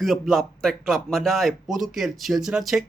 เกือบหลับแต่กลับมาได้โปรตุเกสเฉือนชนะเช็ก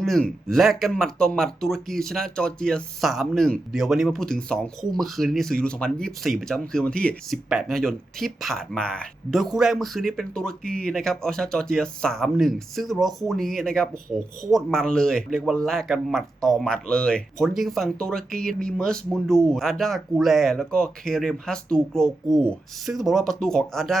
2-1 แลกกันหมัดต่อหมัดตุรกีชนะจอร์เจีย 3-1 เดี๋ยววันนี้มาพูดถึง 2 คู่เมื่อคืนนี้สื่อยูโร2024 ประจำคืนวันที่ 18มิถุนายนที่ผ่านมา โดยคู่แรกเมื่อคืนนี้เป็นตุรกีนะครับเอาชนะจอร์เจีย 3-1 ซึ่งต้องบอกว่าคู่นี้นะครับโอ้โหโคตรมันเลย เรียกว่าแลกกันหมัดต่อหมัดเลย ผลยิงฝั่งตุรกีมีเมอร์สมุนดูอาดากูแล แล้วก็เคเรมฮัสตูโกรกู ซึ่งต้องบอกว่าประตูของอาดา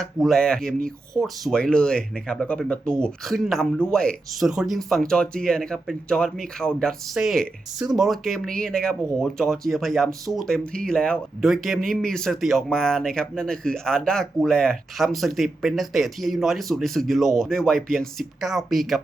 กูแลเกมนี้โคตรสวยเลยนะครับแล้วก็เป็นประตูขึ้นนำด้วย ส่วนคนยิงฝั่งจอร์เจียนะครับเป็นจอร์ดมิคาลดัตเซ่ซึ่งต้องบอกว่าเกมนี้นะครับโอ้โหจอร์เจียพยายามสู้เต็มที่แล้ว โดยเกมนี้มีสถิติออกมานะครับนั่นก็คืออาดากูแลทำสถิติเป็นนักเตะที่อายุน้อยที่สุดในศึกยูโรด้วยวัยเพียง 19 ปีกับ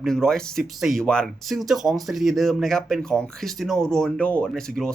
114 วัน ซึ่งเจ้าของสถิติเดิมนะครับเป็นของคริสตียโนโรนโดในศึกยูโร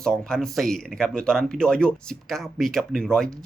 2004 นะครับโดยตอนนั้นพี่โดอายุ 19 ปีกับ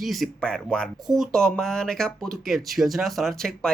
128 วัน คู่ต่อมานะครับโปรตุเกสเฉือนชนะสหรัฐเช็กไป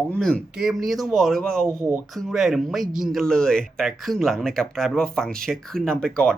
2-1 เกมมนี้ต้องบอกเลยว่าโอ้โหครึ่งแรกเนี่ยไม่ยิงกันเลย แต่ครึ่งหลังเนยกลับกลายเป็นว่าฝั่งเช็กขึ้นนำไปก่อน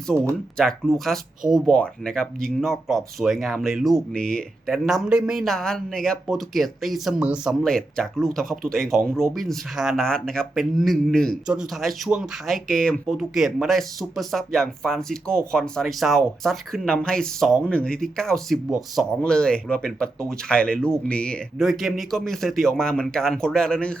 1-0 จากลูคัสโพบอร์ดนะครับยิงนอกกรอบสวยงามเลยลูกนี้ แต่นำได้ไม่นานนะครับโปรตุเกสตีเสมอสำเร็จจากลูกทำเข้าประตูตัวเองของโรบินสฮานาร์ดนะครับเป็น 1-1 จนสุดท้ายช่วงท้ายเกม โปรตุเกสมาได้ซุปเปอร์ซับอย่างฟรานซิโกคอนซาริเซาซัดขึ้นนำให้ 2-1ทีที่ 90 บวก 2 เลยเรียกว่าเป็นประตูชัยเลยลูกนี้ โดยเกมนี้ก็มีสถิติออกมาเหมือนกันคนแรกแล้วนั่นก็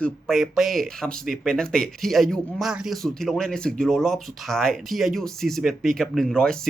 คือเปเป้ทำสถิติเป็นนักเตะที่อายุมากที่สุดที่ลงเล่นในศึกยูโรรอบสุดท้าย ที่อายุ 41 ปีกับ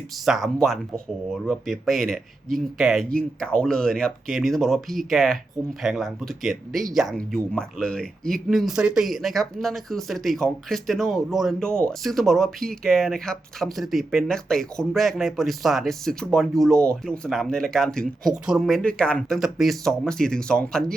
113 วัน โอ้โหรียกว่าเปเป้เนี่ยยิ่งแก่ยิ่งเก๋าเลยนะครับ เกมนี้ต้องบอกว่าพี่แกคุมแผงหลังโปรตุเกสได้อย่างอยู่หมัดเลย อีกหนึ่งสถิตินะครับ นั่นก็คือสถิติของคริสเตียโนโรนัลโดซึ่งต้องบอกว่าพี่แกนะครับทำสถิติเป็นนักเตะคนแรกในประวัติศาสตร์ในศึกฟุตบอลยูโรที่ลงสนามในรายการถึง 6 ทัวร์นาเมนต์ด้วยกัน ตั้งแต่ปี 2004 ถึง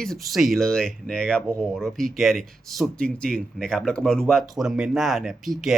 2024 เลยนะครับโอ้โหรว่าพีแกนี่สุดจริงๆนะครับแล้วก็มารู้ว่าทัวร์นาเมนต์หน้าเนี่ยพี่แก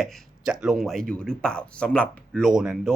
จะลงไหวอยู่หรือเปล่าสำหรับโรนันโด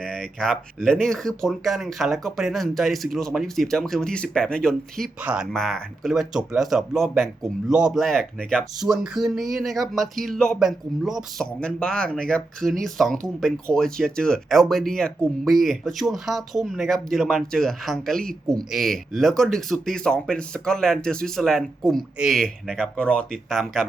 นะครับและนี่ก็คือผลการแข่งขันและก็ประเด็นน่าสนใจในศึกยูโร2024ประจำคืนวันที่ 18มิถุนายนที่ผ่านมา ก็เรียกว่าจบแล้วสำหรับรอบแบ่งกลุ่มรอบแรกนะครับส่วนคืนนี้นะครับมาที่รอบแบ่งกลุ่มรอบ 2 กันบ้างนะครับคืนนี้ 2 ทุ่มเป็นโครเอเชียเจอแอลเบเนียกลุ่ม B แล้วช่วง 5 ทุ่มนะครับเยอรมันเจอฮังการีกลุ่ม A แล้วก็ดึกสุดตี 2 เป็นสกอตแลนด์เจอสวิตเซอร์แลนด์กลุ่ม A นะครับก็รอติดตามกัน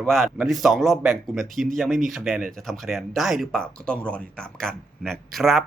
ว่านัดที่ 2 รอบแบ่งกลุ่มนะทีมที่ยังไม่มีคะแนนเนี่ยจะทำคะแนนได้หรือเปล่าก็ต้องรอติดตามกันนะครับ